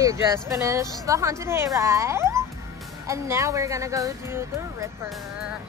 We just finished the haunted hayride, and now we're gonna go do the Ripper.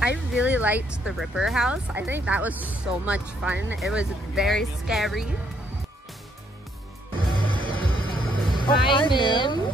I really liked the Ripper house. I think that was so much fun. It was very scary. Hi, hi, Min. Min.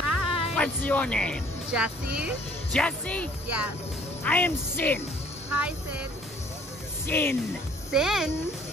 Hi. What's your name? Jessy? Jessy? Yes. I am Syn. Hi, Syn. Syn? Syn.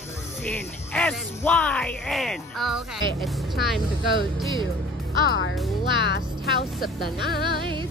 S-Y-N. Okay, it's time to go do our last house of the night.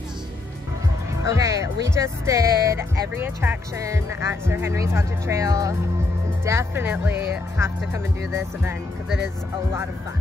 Okay, we just did every attraction at Sir Henry's Haunted Trail. Definitely have to come and do this event because it is a lot of fun.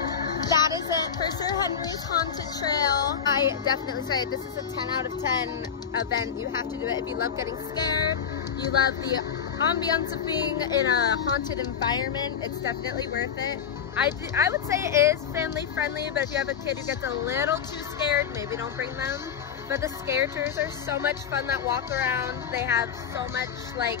Sir Henry's Haunted Trail. I definitely say this is a 10 out of 10 event. You have to do it if you love getting scared, you love the ambiance of being in a haunted environment. It's definitely worth it. I, I would say it is family friendly, but if you have a kid who gets a little too scared, maybe don't bring them. But the scare tours are so much fun that walk around. They have so much like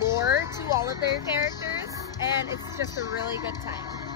lore to all of their characters and it's just a really good time.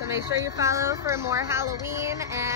So make sure you follow for more Halloween and